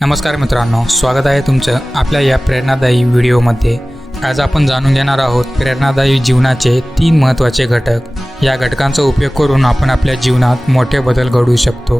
नमस्कार मित्रांनो स्वागत आहे तुमचं आपल्या या प्रेरणादायी व्हिडिओमध्ये. आज आपण जाणून घेणार आहोत प्रेरणादायी जीवनाचे तीन महत्त्वाचे घटक. या घटकांचा उपयोग करून आपण आपल्या जीवनात मोठे बदल घडवू शकतो.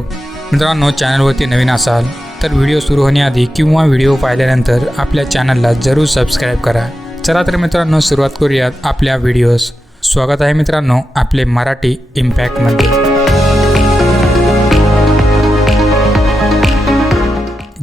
मित्रांनो चॅनलवरती नवीन असाल तर व्हिडिओ सुरू होण्याआधी किंवा व्हिडिओ पाहिल्यानंतर आपल्या चॅनलला जरूर सबस्क्राईब करा. चला तर मित्रांनो सुरुवात करूयात आपल्या व्हिडिओज स्वागत आहे मित्रांनो आपले मराठी इम्पॅक्टमध्ये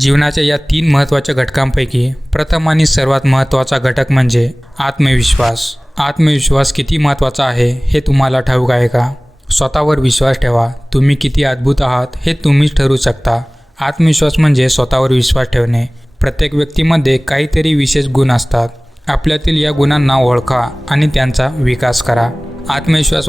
जीवनाच्या या तीन महत्त्वाच्या घटकांपैकी प्रथम आणि सर्वात महत्त्वाचा घटक म्हणजे आत्मविश्वास. आत्मविश्वास किती महत्त्वाचा आहे हे तुम्हाला ठाऊक आहे का? स्वतःवर विश्वास ठेवा. तुम्ही किती अद्भुत आहात हे तुम्हीच ठरू शकता. आत्मविश्वास म्हणजे स्वतःवर विश्वास ठेवणे. प्रत्येक व्यक्तीमध्ये काहीतरी विशेष गुण असतात. आपल्यातील या गुणांना ओळखा आणि त्यांचा विकास करा. आत्मविश्वास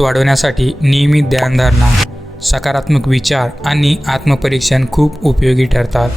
वाढवण्यासाठी नियमित ध्यानधारणा सकारात्मक विचार आणि आत्मपरीक्षण खूप उपयोगी ठरतात.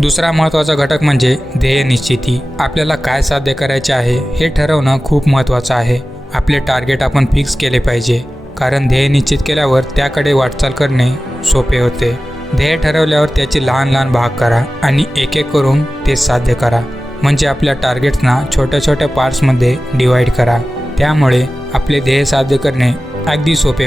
दुसरा महत्त्वाचा घटक म्हणजे ध्येय निश्चिती. आपल्याला काय साध्य करायचे आहे हे ठरवणं खूप महत्त्वाचं आहे. आपले टार्गेट आपण फिक्स केले पाहिजे. कारण ध्येय निश्चित केल्यावर त्याकडे वाटचाल करणे सोपे होते. ध्येय ठरवल्यावर त्याचे लहान लहान भाग करा आणि एक एक करून ते साध्य करा. म्हणजे आपल्या टार्गेट्सना छोट्या छोट्या पार्ट्समध्ये डिवाईड करा. त्यामुळे आपले ध्येय साध्य करणे अगदी सोपे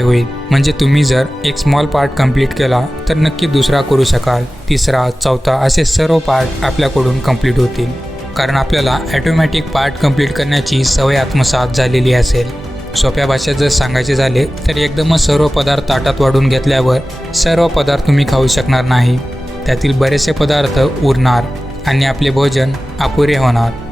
होईल. म्हणजे तुम्ही जर एक स्मॉल पार्ट कंप्लीट केला तर नक्की दुसरा करू शकाल. तिसरा चौथा असे सर्व पार्ट आपल्याकडून कंप्लीट होतील. कारण आपल्याला ॲटोमॅटिक पार्ट कंप्लीट करण्याची सवय आत्मसात झालेली असेल. सोप्या भाषेत जर सांगायचे झाले तर एकदमच सर्व पदार्थ ताटात वाढून घेतल्यावर सर्व पदार्थ तुम्ही खाऊ शकणार नाही. त्यातील बरेचसे पदार्थ उरणार आणि आपले भोजन अपुरे होणार.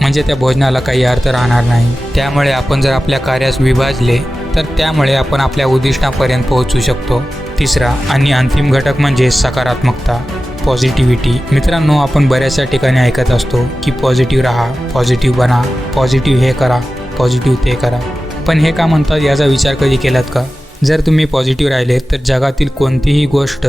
म्हणजे त्या भोजनाला काही अर्थ राहणार नाही. त्यामुळे आपण जर आपल्या कार्यास विभाजले तर त्यामुळे आपण आपल्या उद्दिष्टापर्यंत पोहोचू शकतो. तिसरा आणि अंतिम घटक म्हणजे सकारात्मकता. पॉझिटिव्हिटी. मित्रांनो आपण बऱ्याचशा ठिकाणी ऐकत असतो की पॉझिटिव्ह राहा पॉझिटिव्ह बना पॉझिटिव्ह हे करा पॉझिटिव्ह ते करा. पण हे का म्हणतात याचा विचार कधी केलात का? जर तुम्ही पॉझिटिव्ह राहिले तर जगातील कोणतीही गोष्ट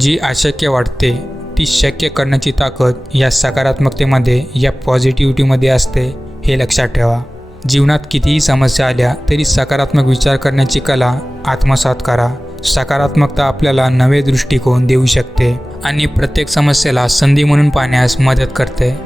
जी अशक्य वाटते ती शक्य करण्याची ताकद या सकारात्मकतेमध्ये या पॉझिटिव्हिटीमध्ये असते हे लक्षात ठेवा. जीवनात कितीही समस्या आल्या तरी सकारात्मक विचार करण्याची कला आत्मसात करा. सकारात्मकता आपल्याला नवे दृष्टिकोन देऊ शकते आणि प्रत्येक समस्येला संधी म्हणून पाहण्यास मदत करते.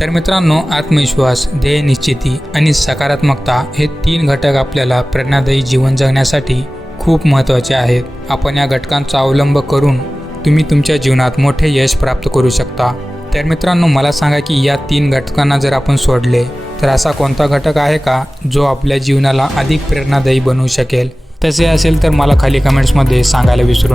तर मित्रांनो आत्मविश्वास ध्येय निश्चिती आणि सकारात्मकता हे तीन घटक आपल्याला प्रेरणादायी जीवन जगण्यासाठी खूप महत्त्वाचे आहेत. आपण या घटकांचा अवलंब करून तुम्ही तुमच्या जीवनात मोठे यश प्राप्त करू शकता. तर मित्रांनो मला सांगा की या तीन घटकांना जर आपण सोडले तर असा कोणता घटक आहे का जो आपल्या जीवनाला अधिक प्रेरणादायी बनवू शकेल? तसे असेल तर मला खाली कमेंट्समध्ये सांगायला विसरू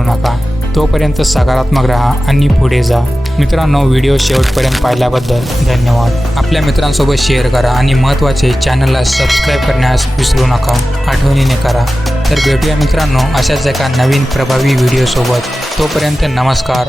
नका. तोपर्यंत सकारात्मक राहा आणि पुढे जा. मित्रांनो व्हिडिओ शेवटपर्यंत पाहिल्याबद्दल धन्यवाद. आपल्या मित्रांसोबत शेअर करा आणि महत्त्वाचे चॅनलला सबस्क्राईब करण्यास विसरू नका. आठवणीने करा. तर भेटूया मित्रांनो अशाच एका नवीन प्रभावी व्हिडिओसोबत. तोपर्यंत नमस्कार.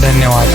धन्यवाद.